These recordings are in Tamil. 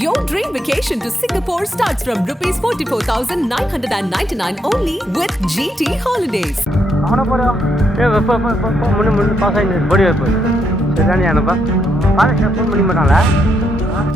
Your dream vacation to Singapore starts from rupees 44,999 only with GT Holidays.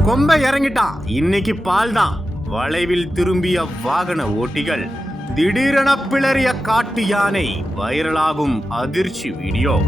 கொம்ப இறங்கிட்டான். இன்னைக்கு பால் தான். வளைவில் திரும்பிய வாகன ஓட்டிகள் திடீரென பிளறிய காட்டு யானை வைரலாகும் அதிர்ச்சி வீடியோ.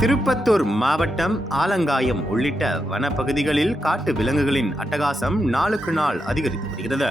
திருப்பத்தூர் மாவட்டம் ஆலங்காயம் உள்ளிட்ட வனப்பகுதிகளில் காட்டு விலங்குகளின் அட்டகாசம் நாளுக்கு நாள் அதிகரித்து வருகிறது.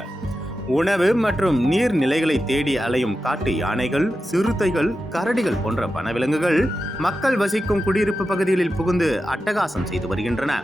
உணவு மற்றும் நீர்நிலைகளை தேடி அலையும் காட்டு யானைகள் சிறுத்தைகள் கரடிகள் போன்ற வனவிலங்குகள் மக்கள் வசிக்கும் குடியிருப்பு பகுதிகளில் புகுந்து அட்டகாசம் செய்து வருகின்றன.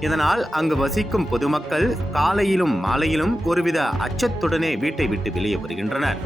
இதனால் அங்கு வசிக்கும் பொதுமக்கள் காலையிலும் மாலையிலும் ஒருவித அச்சத்துடனே வீட்டை விட்டு வெளியே வருகின்றனர்.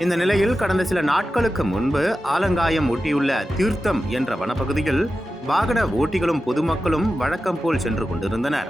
இந்த நிலையில் கடந்த சில நாட்களுக்கு முன்பு ஆலங்காயம் ஒட்டியுள்ள தீர்த்தம் என்ற வனப்பகுதியில் வாகன ஓட்டிகளும் பொதுமக்களும் வழக்கம் போல் சென்று கொண்டிருந்தனர்.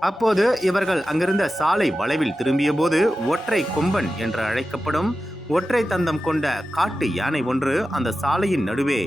அப்போது இவர்கள் அங்கிருந்த சாலை வளைவில் திரும்பியபோது ஒற்றை கொம்பன் என்று அழைக்கப்படும் ஒற்றை தந்தம் கொண்ட காட்டு யானை ஒன்று அந்த சாலையின் நடுவே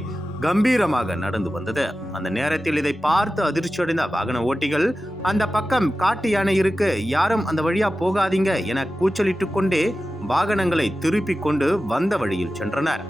கம்பீரமாக நடந்து வந்தது. அந்த நேரத்தில் இதை பார்த்து அதிர்ச்சியடைந்த வாகன ஓட்டிகள் அந்த பக்கம் காட்டு யானை இருக்கு யாரும் அந்த வழியா போகாதீங்க என கூச்சலிட்டு கொண்டே வாகனங்களை திருப்பிக் கொண்டு வந்த வழியில் சென்றனர்.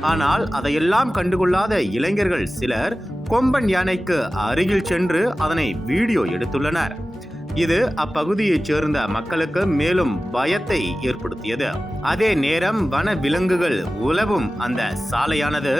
ஆனால் அதையெல்லாம் கண்டுகொள்ளாத இளைஞர்கள் சிலர் கொம்பன் யானைக்கு அருகில் சென்று அதனை வீடியோ எடுத்துள்ளனர். இது அப்பகுதியைச் சேர்ந்த மக்களுக்கு மேலும் பயத்தை ஏற்படுத்தியது. அதே நேரம் வன விலங்குகள் உலவும் அந்த சாலையானது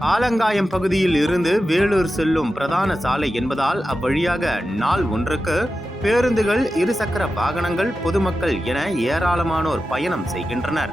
ஆலங்காயம் பகுதியில் இருந்து வேலூர் செல்லும் பிரதான சாலை என்பதால் அவ்வழியாக நாள் ஒன்றுக்கு பேருந்துகள் இருசக்கர வாகனங்கள் பொதுமக்கள் என ஏராளமானோர் பயணம் செய்கின்றனர்.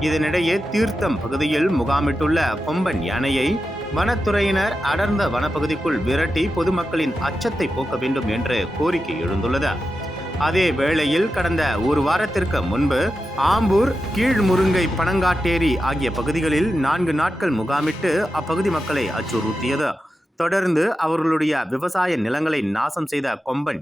இதனிடையே தீர்த்தம் பகுதியில் முகாமிட்டுள்ள கொம்பன் யானையை வனத்துறையினர் அடர்ந்த வனப்பகுதிக்குள் விரட்டி பொதுமக்களின் அச்சத்தை போக்க வேண்டும் என்று கோரிக்கை எழுந்துள்ளது. அதே வேளையில் கடந்த ஒரு வாரத்திற்கு முன்பு ஆம்பூர் கீழ்முருங்கை பனங்காட்டேரி ஆகிய பகுதிகளில் நான்கு நாட்கள் முகாமிட்டு அப்பகுதி மக்களை அச்சுறுத்தியது. தொடர்ந்து அவர்களுடைய விவசாய நிலங்களை நாசம் செய்த கொம்பன்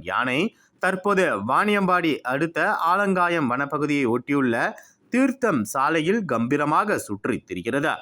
யானை தற்போது வாணியம்பாடி அடுத்த ஆலங்காயம் வனப்பகுதியை ஒட்டியுள்ள தீர்த்தம் சாலையில் கம்பீரமாக சுற்றித் திரிகிறது.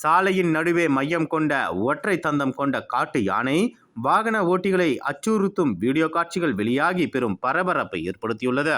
சாலையின் நடுவே மையம் கொண்ட ஒற்றை தந்தம் கொண்ட காட்டு யானை வாகன ஓட்டிகளை அச்சுறுத்தும் வீடியோ காட்சிகள் வெளியாகி பெரும் பரபரப்பை ஏற்படுத்தியுள்ளது.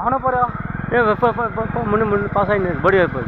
அவனை போறா ஏ வெப்ப முன்னு முன்னு பாஸ் ஆகி படி வைப்பு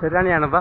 சரிதானே அனுப்பா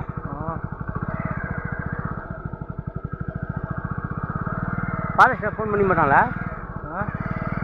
பாலகிருஷ்ண ஃபோன் பண்ணி மாட்டாங்களா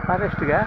பாலகிருஷ்ணுக்கு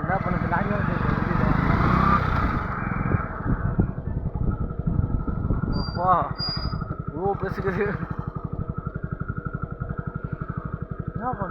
என்ன பண்ணுறது? நாங்கள் அப்பா ஓ பேசுகிறது.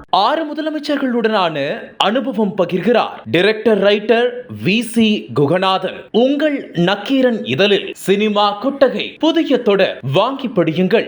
ஆறு முதலமைச்சர்களுடனான அனுபவம் பகிர்கிறார். Director writer V C Guhanathan. உங்கள் நக்கீரன் இதழில் சினிமா கொட்டகை. புதிய தொடர். வாங்கி படியுங்கள்.